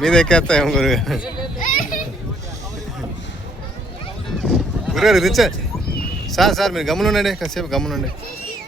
మీద ఎక్కేస్తాయేమో గురుగారు? గురుగారు రిచ్ సార్ సార్ మీరు గమ్మున ఉండండి. కాసేపు గమ్మున ఉండండి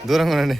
దూరంగా ఉండండి.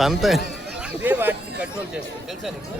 తంత వాటిని కంట్రోల్ తెలుసా నీకు?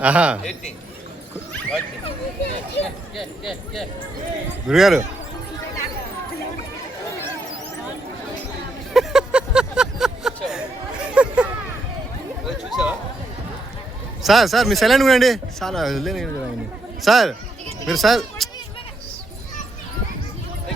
గురుగారు. సార్ సార్ మీ సెలైన్ ఉండండి. సార్ వదిలేను కదా ఆయన్ని. సార్ మీరు సార్.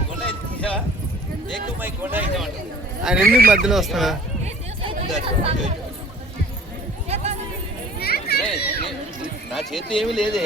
కొండ కొండ ఆయన ఎందుకు మధ్యలో వస్తాడా చేతి ఏమీ లేదే.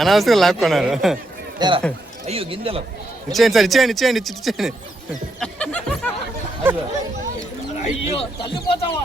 అనవసరంగా లాక్కున్నారు. అయ్యో గింజలు. ఇచ్చేయండి సార్ ఇచ్చేయండి ఇచ్చేయండి ఇచ్చి ఇచ్చేయండి. అయ్యో కాదు సార్.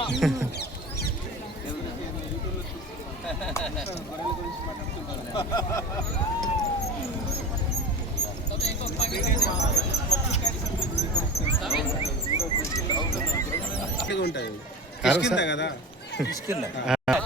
తీసుకెళ్ళా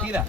తీరా.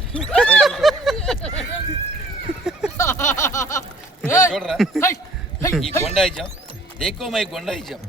చూడరా? ఈ కొండ ఇచ్చాం దేకో మై కొండ ఇచ్చాం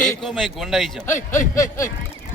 దేకో మై కొండ ఇచ్చాం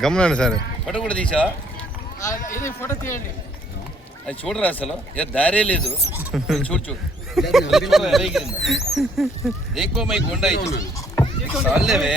గమనండి సార్. ఫోటో కూడా తీసావా? ఇది ఫోటో తీయండి. అది చూడరా అసలు? ఏ దారే లేదు. చూడు చూడు. దేకో మై కొండ ఇచ్చాం చాలేవే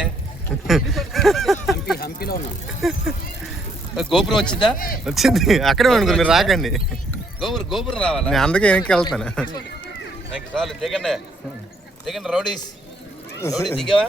గోపురం వచ్చిందా? వచ్చింది. అక్కడే అనుకో మీరు రాకండి. గోపురం గోపురం రావాలా? నేను అందుకే వెనక్కి వెళ్తాను. నాకు చాలు దిగండి. దిగండి రౌడీస్. రౌడీ దిగావా?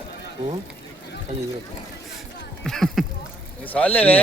చాలేవే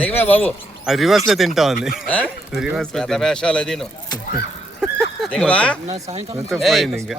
దిగవే బాబు. అది రివర్స్లో తింటా ఉంది? రివర్స్లో వేషాలు అది నువ్వు. దిగవా? పోయింది ఇంకా.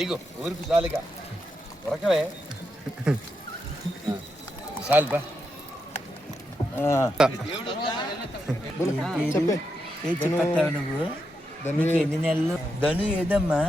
దిగు ఊరికి చాలుగా ఉరకవే చాలు బా నువ్వు ఎన్ని నెలలు ధను ఏదమ్మా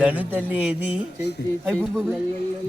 ధను తల్లి ఏది అయ్ బుబ్బు బుబ్బు.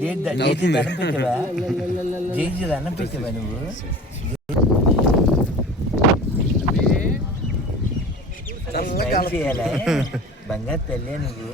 ఏ ద- ఏది ధనం పెట్టవా జేజీ ధనం పెట్టవా నువ్వు? బంగారు తల్లి నువ్వు